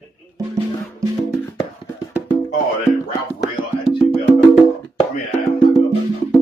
Oh, that Ralph Real at gmail.com. I mean, at hotmail.com.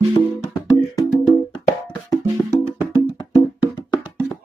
Ralph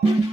thank you